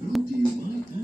Blue, do you mind?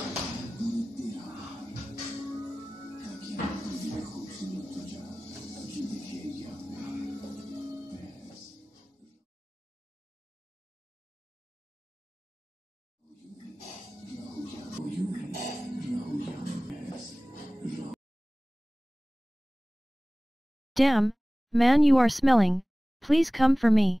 Damn, man you are smelling, please come for me.